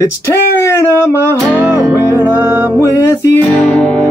It's tearing up my heart when I'm with you.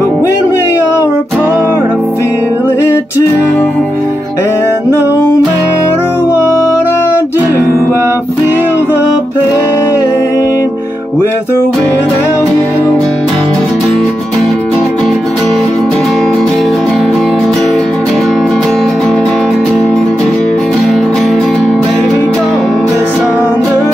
But when we are apart, I feel it too. And no matter what I do, I feel the pain with her.